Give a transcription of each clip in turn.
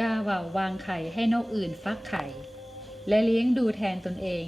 กาเว่าวางไข่ให้นกอื่นฟักไข่ และเลี้ยงดูแทนตนเอง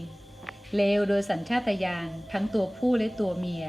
เลวโดยสัญชาตญาณทั้งตัวผู้และตัวเมีย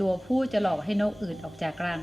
ตัวผู้จะหลอกให้นกอื่นออกจากรัง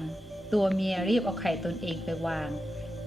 ตัวเมียรีบเอาไข่ตนเองไปวาง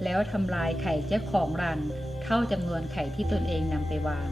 แล้วทำลายไข่เจ้าของรังเท่าจำนวนไข่ที่ตนเองนำไปวาง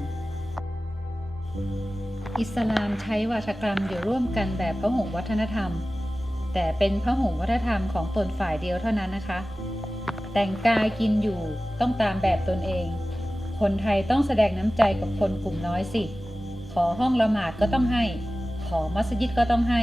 อิสลามใช้วาทกรรมอยู่ร่วมกันแบบพหุวัฒนธรรม แต่เป็นพหุวัฒนธรรมของตนฝ่ายเดียวเท่านั้นนะคะ แต่งกายกินอยู่ต้องตามแบบตนเอง คนไทยต้องแสดงน้ำใจกับคนกลุ่มน้อยสิ ขอห้องละหมาดก็ต้องให้ ขอมัสยิดก็ต้องให้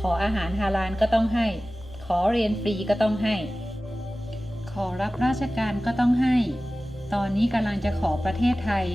ขออาหารฮาลาลก็ต้องให้ ขอเรียนฟรีก็ต้องให้ ขอรับราชการก็ต้องให้ ตอนนี้กำลังจะขอประเทศไทย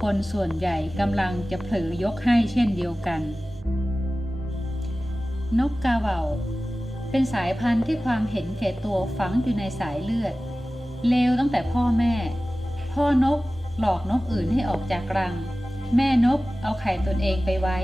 คนส่วนใหญ่กำลังจะเผลอยกให้เช่นเดียวกัน นกกาเหว่า เป็นสายพันธุ์ที่ความเห็นแก่ตัวฝังอยู่ในสายเลือด เลวตั้งแต่พ่อแม่ พ่อนกหลอกนกอื่นให้ออกจากรัง แม่นกเอาไข่ตนเองไปไว้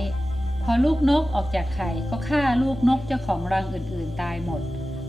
พอลูกนกออกจากไข่ก็ฆ่าลูกนกเจ้าของรังอื่น ๆ ตายหมด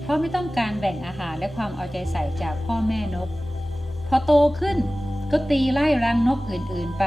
เพราะไม่ต้องการแบ่งอาหารและความเอาใจใส่จากพ่อแม่นก พอโตขึ้นก็ตีไล่รังนกอื่น ๆ ไป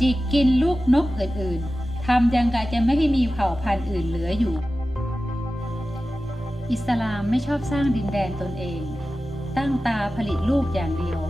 จิกกินลูกนกอื่น ๆทำยังไงจะไม่ให้มีเผ่าพันธุ์อื่นเหลืออยู่ อิสลามไม่ชอบสร้างดินแดนตนเอง ตั้งตาผลิตลูกอย่างเดียว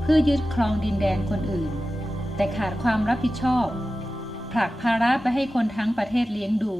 เพื่อยึดครองดินแดนคนอื่น แต่ขาดความรับผิดชอบ ผลักภาระไปให้คนทั้งประเทศเลี้ยงดู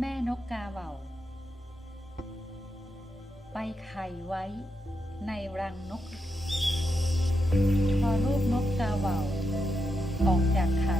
แม่นกกาเหว่า ไปไข่ไว้ในรังนก พอลูกนกกาเหว่า ออกจากไข่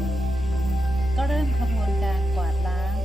ก็เริ่มขบวนการกวาดล้าง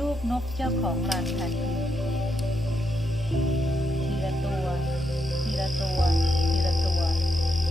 ลูกนกเจ้าของรังทันทีทีละตัว ทีละตัว ทีละตัว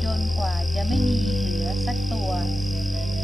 จนกว่าจะไม่มีเหลือสักตัว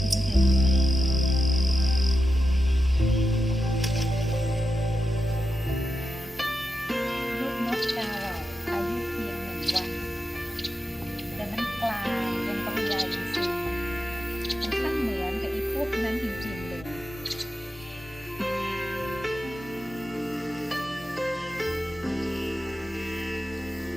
ถึงจะมี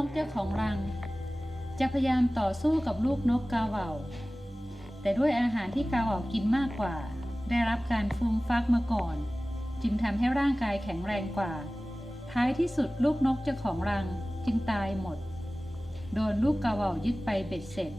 กนกเจ้าของรัง จะพยายามต่อสู้กับลูกนกกาเหว่า แต่ด้วยอาหารที่กาเหว่ากินมากกว่า ได้รับการฟูมฟักมาก่อน จึงทำให้ร่างกายแข็งแรงกว่า ท้ายที่สุดลูกนกเจ้าของรังจึงตายหมด โดนลูกกาเหว่ายึดไปเบ็ดเสร็จ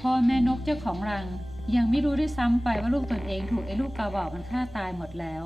พ่อแม่นกเจ้าของรังยังไม่รู้ด้วยซ้ำไปว่าลูกตนเองถูกไอ้ลูกกาเหว่ามันฆ่าตายหมดแล้ว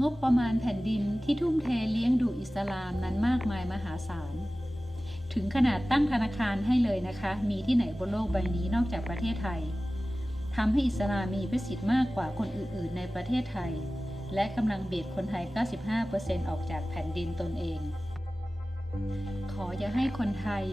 งบประมาณแผ่นดินที่ทุ่มเทเลี้ยงดูอิสลามนั้นมากมายมหาศาล ถึงขนาดตั้งธนาคารให้เลยนะคะ มีที่ไหนบนโลกใบนี้นอกจากประเทศไทยทำให้อิสลามมีประสิทธิ์มากกว่าคนอื่น ๆ ในประเทศไทย และกำลังเบียดคนไทย 95%ออกจากแผ่นดินตนเอง ขออย่าให้คนไทย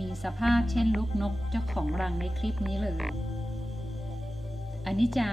มีสภาพเช่นลูกนกเจ้าของรังในคลิปนี้เลย อนิจจา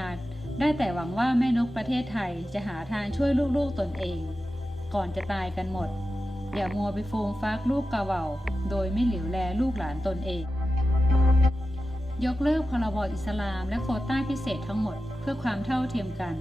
ได้แต่หวังว่าแม่นกประเทศไทยจะหาทางช่วยลูกๆตนเอง ก่อนจะตายกันหมด อย่ามัวไปโฟมฟักลูกกาเว่าโดยไม่เหลียวแลลูกหลานตนเอง ยกเลิกพรบอิสลามและโคต้าพิเศษทั้งหมดเพื่อความเท่าเทียมกัน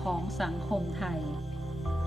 ของสังคมไทย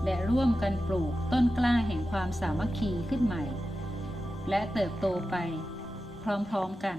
และร่วมกันปลูกต้นกล้าแห่งความสามัคคีขึ้นใหม่ และเติบโตไป พร้อมๆกัน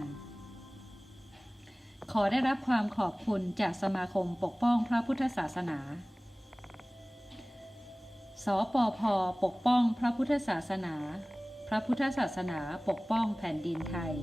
ขอได้รับความขอบคุณจากสมาคมปกป้องพระพุทธศาสนา สปพปกป้องพระพุทธศาสนา พระพุทธศาสนาปกป้องแผ่นดินไทย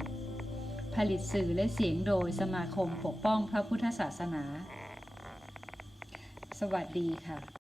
ผลิตสื่อและเสียงโดยสมาคมปกป้องพระพุทธศาสนา สวัสดีค่ะ